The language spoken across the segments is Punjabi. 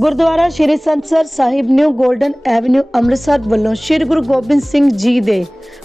Gurdwara Shri Sansar Sahib new golden avenue Amritsar ਵੱਲੋਂ ਸ਼੍ਰੀ ਗੁਰੂ ਗੋਬਿੰਦ ਸਿੰਘ ਜੀ ਦੇ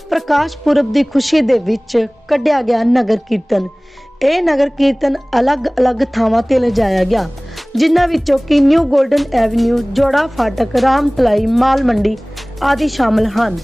ਪ੍ਰਕਾਸ਼ ਪੁਰਬ ਦੀ ਖੁਸ਼ੀ ਦੇ ਵਿੱਚ ਕੱਢਿਆ ਗਿਆ ਨਗਰ ਕੀਰਤਨ। ਇਹ ਨਗਰ ਕੀਰਤਨ ਅਲੱਗ-ਅਲੱਗ ਥਾਵਾਂ ਤੇ ਲਿਜਾਇਆ ਗਿਆ, ਜਿਨ੍ਹਾਂ ਵਿੱਚੋਂ ਕਿ ਨਿਊ 골ਡਨ ਐਵਨਿਊ, ਜੋੜਾ ਫਾਟਕ, ਰਾਮ ਤਲਾਈ, ਮਾਲ ਮੰਡੀ ਆਦਿ ਸ਼ਾਮਲ ਹਨ।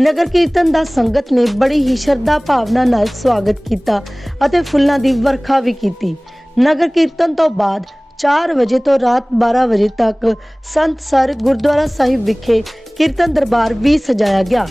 ਨਗਰ ਕੀਰਤਨ ਦਾ ਸੰਗਤ ਨੇ ਬੜੀ ਹੀ ਸ਼ਰਧਾ ਭਾਵਨਾ ਨਾਲ ਸਵਾਗਤ ਕੀਤਾ ਅਤੇ ਫੁੱਲਾਂ ਦੀ ਵਰਖਾ ਵੀ ਕੀਤੀ। ਨਗਰ ਕੀਰਤਨ ਤੋਂ ਬਾਅਦ 4 ਵਜੇ ਤੋਂ ਰਾਤ 12 ਵਜੇ ਤੱਕ ਸੰਤ ਗੁਰਦੁਆਰਾ ਸਾਹਿਬ ਵਿਖੇ ਕੀਰਤਨ ਦਰਬਾਰ ਵੀ ਸਜਾਇਆ ਗਿਆ।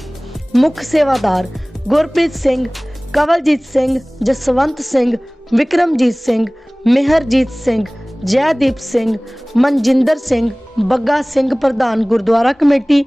ਮੁੱਖ ਸੇਵਾਦਾਰ ਗੁਰਪ੍ਰੀਤ ਸਿੰਘ, ਕਵਲਜੀਤ ਸਿੰਘ, ਜਸਵੰਤ ਸਿੰਘ, ਵਿਕਰਮਜੀਤ ਸਿੰਘ, ਮਿਹਰਜੀਤ ਸਿੰਘ, ਜੈਦੀਪ ਸਿੰਘ, ਮਨਜਿੰਦਰ ਸਿੰਘ, ਬੱਗਾ ਸਿੰਘ ਪ੍ਰਧਾਨ ਗੁਰਦੁਆਰਾ ਕਮੇਟੀ,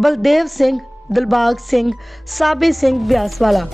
ਬਲਦੇਵ ਸਿੰਘ, ਦਿਲਬਾਗ ਸਿੰਘ, ਸਾਬੀ ਸਿੰਘ ਬਿਆਸਵਾਲਾ।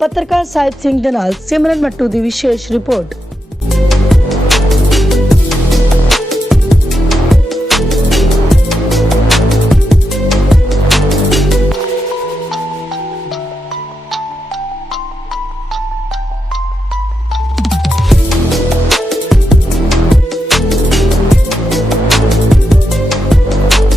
ਪੱਤਰਕਾਰ ਸਾਹਿਬ ਸਿੰਘ ਦੇ ਨਾਲ ਸਿਮਰਨ ਮੱਟੂ ਦੀ ਵਿਸ਼ੇਸ਼ ਰਿਪੋਰਟ।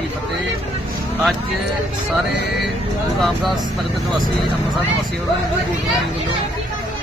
ਵਾਹਿਗੁਰੂ ਫਤਿਹ। ਅੱਜ ਸਾਰੇ ਗੁਰੂ ਰਾਮਦਾਸ ਨਗਰ ਨਿਵਾਸੀ ਅੰਮ੍ਰਿਤਸਰ ਨਿਵਾਸੀ ਵੱਲੋਂ, ਗੁਰੂ ਗੋਬਿੰਦ ਸਿੰਘ ਵੱਲੋਂ,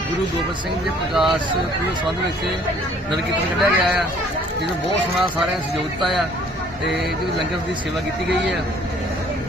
ਗੁਰੂ ਗੋਬਿੰਦ ਸਿੰਘ ਦੇ ਪ੍ਰਕਾਸ਼ ਪੁਰਬ ਸੰਬੰਧ ਵਿੱਚ ਨਗਰ ਕੀਰਤਨ ਕੱਢਿਆ ਗਿਆ ਆ, ਜਿਹਨੂੰ ਬਹੁਤ ਸੋਹਣਾ ਸਾਰਿਆਂ ਨੇ ਸਹਿਯੋਗ ਦਿੱਤਾ ਆ ਤੇ ਜੋ ਲੰਗਰ ਦੀ ਸੇਵਾ ਕੀਤੀ ਗਈ ਹੈ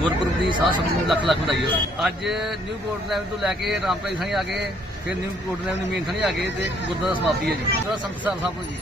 ਗੁਰਪੁਰਬ ਦੀ ਸਾਹ ਸੰਗਤ ਨੂੰ ਲੱਖ ਲੱਖ ਵਧਾਈ ਹੋ ਅੱਜ ਨਿਊ ਬੋਰਡ ਲੈਵਲ ਤੋਂ ਲੈ ਕੇ ਰਾਮਪਾਈ ਸਾਈ ਆ ਗਏ ਫਿਰ ਨਿਊ ਕੋਟ ਨੇ ਮੇਨ ਥਾਣੀ ਆ ਗਏ ਤੇ ਗੁਰਦੁਆਰਾ ਸਮਾਪਤੀ ਹੈ ਜੀ। ਗੁਰਦੁਆਰਾ ਸੰਤ ਸਾਹਿਬ ਸਾਹਿਬ ਜੀ।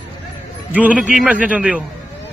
ਯੂਥ ਨੂੰ ਕੀ ਮੈਸੇਜ ਚਾਹੁੰਦੇ ਹੋ?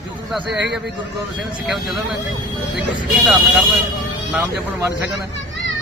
ਜਿੱਥੋਂ ਦੱਸ ਇਹ ਹੈ ਵੀ ਗੁਰੂ ਗੋਬਿੰਦ ਸਿੰਘ ਸਿੱਖਿਆ ਨੂੰ ਚੱਲਣ ਤੇ ਗੁਰੂ ਸਿੱਖੀ ਧਾਰਨ ਕਰਨ, ਨਾਮ ਜਪਣ, ਮੰਨ ਸਕਣ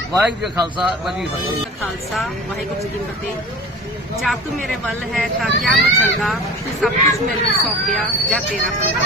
ਵਾਹਿਗੁਰੂ ਜੀ ਖਾਲਸਾ, ਵਾਹਿਗੁਰੂ ਜੀ ਕੀ ਫਤਿਹ। ਖਾਲਸਾ, ਵਾਹਿਗੁਰੂ ਜੀ ਕੀ ਫਤਿਹ। ਜਾ ਤੂੰ ਮੇਰੇ ਵੱਲ ਹੈ ਤਾਂ ਕਿਆ ਮਚੰਗਾ? ਤੂੰ ਸਭ ਕੁਝ ਮੈਨੂੰ ਸੌਂਪਿਆ ਜਾਂ ਤੇਰਾ ਬੰਦਾ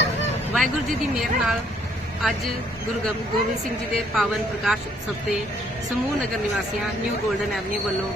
ਵਾਹਿਗੁਰੂ ਜੀ ਦੀ ਮਿਹਰ ਨਾਲ ਅੱਜ ਗੁਰੂ ਗੋਬਿੰਦ ਸਿੰਘ ਜੀ ਦੇ ਪਾਵਨ ਪ੍ਰਕਾਸ਼ ਉਤਸਵ ਤੇ ਸਮੂਹ ਨਗਰ ਨਿਵਾਸੀਆਂ ਨਿਊ 골ਡਨ ਐਵਨਿਊ ਵੱਲੋਂ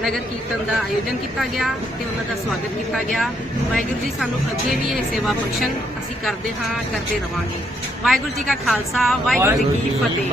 ਨਗਰ ਕੀਰਤਨ ਦਾ ਆਯੋਜਨ ਕੀਤਾ ਗਿਆ ਤੇ ਉਹਨਾਂ ਦਾ ਸਵਾਗਤ ਕੀਤਾ ਗਿਆ। ਵਾਹਿਗੁਰੂ ਜੀ ਸਾਨੂੰ ਅੱਗੇ ਵੀ ਇਹ ਸੇਵਾ ਬਖਸ਼ਣ ਅਸੀਂ ਕਰਦੇ ਹਾਂ ਕਰਦੇ ਰਵਾਂਗੇ। ਵਾਹਿਗੁਰੂ ਜੀ ਕਾ ਖਾਲਸਾ ਵਾਹਿਗੁਰੂ ਜੀ ਕੀ ਫਤਿਹ।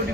ਅੱਜ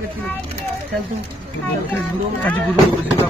ਗੁਰੂ ਗੋਬਿੰਦ ਸਿੰਘ ਦਾ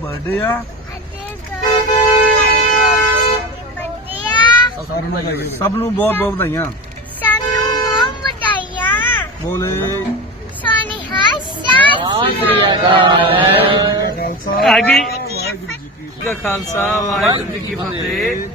ਬਰਥਡੇ ਆ। ਸਭ ਨੂੰ ਬਹੁਤ ਬਹੁਤ ਵਧਾਈਆਂ। ਸਾਨੂੰ ਬਹੁਤ ਵਧਾਈਆਂ ਬੋਲੇ। ਸੋਨੀ ਹਾਸਾ ਅੱਗੇ ਦਾ ਖਾਲਸਾ ਵਾਹਿਗੁਰੂ ਜੀ ਕੀ ਫਤਿਹ।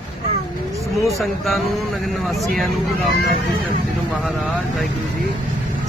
ਸਮੂਹ ਸੰਗਤਾਂ ਨੂੰ ਨਗਰ ਨਿਵਾਸੀਆਂ ਨੂੰ ਰਾਮਨਾਥ ਜੀ ਧਰਤੀ ਨੂੰ ਮਹਾਰਾਜ ਵਾਹਿਗੁਰੂ ਜੀ।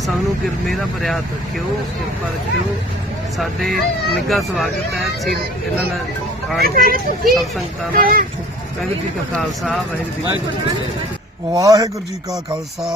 ਸਾਨੂੰ ਨੂੰ ਦਾ ਭਰਿਆ ਰੱਖਿਓ ਕਿਰਪਾ ਰੱਖਿਓ। ਸਾਡੇ ਨਿੱਘਾ ਸਵਾਗਤ ਹੈ ਸੀ ਇਹਨਾਂ ਦਾ ਆਣ ਕੇ ਸਭ ਸੰਗਤਾਂ ਦਾ ਵਾਹਿਗੁਰੂ ਜੀ ਕਾ ਖਾਲਸਾ, ਵਾਹਿਗੁਰੂ ਜੀ ਕੀ ਫਤਿਹ। ਵਾਹਿਗੁਰੂ ਜੀ ਕਾ ਖਾਲਸਾ,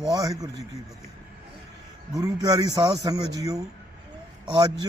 ਵਾਹਿਗੁਰੂ ਜੀ ਕੀ ਫਤਿਹ। ਗੁਰੂ ਪਿਆਰੀ ਸਾਧ ਸੰਗਤ ਜੀਓ, ਅੱਜ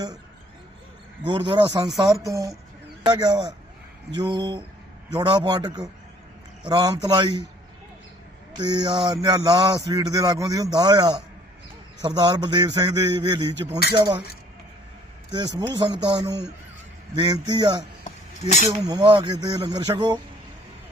ਗੁਰਦੁਆਰਾ ਸੰਸਾਰ ਤੋਂ ਕਿਹਾ ਗਿਆ ਵਾ, ਜੋ ਜੋੜਾ ਫਾਟਕ ਰਾਮ ਤਲਾਈ ਤੇ ਆ ਨਿਹਾਲਾ ਸਵੀਟ ਦੇ ਲਾਗੋਂ ਦੀ ਹੁੰਦਾ ਆ। ਸਰਦਾਰ ਬਲਦੇਵ ਸਿੰਘ ਦੇ ਹਵੇਲੀ ਚ ਪਹੁੰਚਿਆ ਵਾ ਤੇ ਸਮੂਹ ਸੰਗਤਾਂ ਨੂੰ ਬੇਨਤੀ ਆ ਕਿ ਇੱਥੇ ਹੁਮਵਾ ਕੇ ਤੇ ਲੰਗਰ ਛਕੋ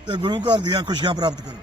ਤੇ ਗੁਰੂ ਘਰ ਦੀਆਂ ਖੁਸ਼ੀਆਂ ਪ੍ਰਾਪਤ ਕਰੋ।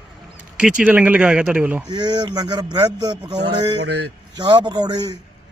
ਕੀ ਚੀਜ਼ ਦਾ ਲੰਗਰ ਲਗਾਇਆ ਗਿਆ ਤੁਹਾਡੇ ਵੱਲੋਂ? ਇਹ ਲੰਗਰ ਬ੍ਰੈਡ ਪਕੌੜੇ ਚਾਹ ਪਕੌੜੇ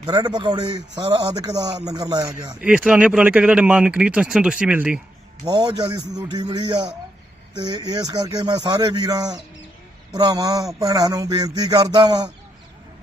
ਬ੍ਰੈਡ ਪਕੌੜੇ ਸਾਰਾ ਆਦਿਕ ਦਾ ਲੰਗਰ ਲਾਇਆ ਗਿਆ। ਇਸ ਤਰ੍ਹਾਂ ਦੇ ਉਪਰਾਲੇ ਕਰਕੇ ਤੁਹਾਡੇ ਮਨ ਨੂੰ ਕਿੰਨੀ ਸੰਤੁਸ਼ਟੀ ਮਿਲਦੀ। ਬਹੁਤ ਜ਼ਿਆਦਾ ਸੰਤੁਸ਼ਟੀ ਮਿਲੀ ਆ ਤੇ ਇਸ ਕਰਕੇ ਮੈਂ ਸਾਰੇ ਵੀਰਾਂ ਭਰਾਵਾਂ ਭੈਣਾਂ ਨੂੰ ਬੇਨਤੀ ਕਰਦਾ ਵਾਂ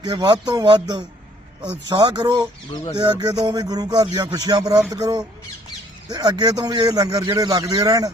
ਕਿ ਵੱਧ ਤੋਂ ਵੱਧ ਉਤਸ਼ਾਹ ਕਰੋ ਤੇ ਅੱਗੇ ਤੋਂ ਵੀ ਗੁਰੂ ਘਰ ਦੀਆਂ ਖੁਸ਼ੀਆਂ ਪ੍ਰਾਪਤ ਕਰੋ ਤੇ ਅੱਗੇ ਤੋਂ ਵੀ ਇਹ ਲੰਗਰ ਜਿਹੜੇ ਲੱਗਦੇ ਰਹਿਣ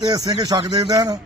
ਤੇ ਸਿੰਘ ਛਕਦੇ ਰਹਿਣ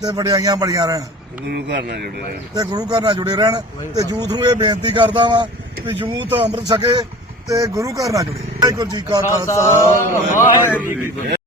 ਤੇ ਵਡਿਆਈਆਂ ਬੜੀਆਂ ਰਹਿਣ। ਗੁਰੂ ਘਰ ਨਾਲ ਜੁੜੇ ਰਹਿਣ। ਤੇ ਗੁਰੂ ਘਰ ਨਾਲ ਜੁੜੇ ਰਹਿਣ ਤੇ ਯੂਥ ਨੂੰ ਇਹ ਬੇਨਤੀ ਕਰਦਾ ਵਾਂ ਵੀ ਯੂਥ ਅੰਮ੍ਰਿਤ ਛਕੇ ਤੇ ਗੁਰੂ ਘਰ ਨਾਲ ਜੁੜੇ। ਵਾਹਿਗੁਰੂ ਜੀ ਕਾ ਖਾਲਸਾ। ਵਾਹਿਗੁਰੂ ਜੀ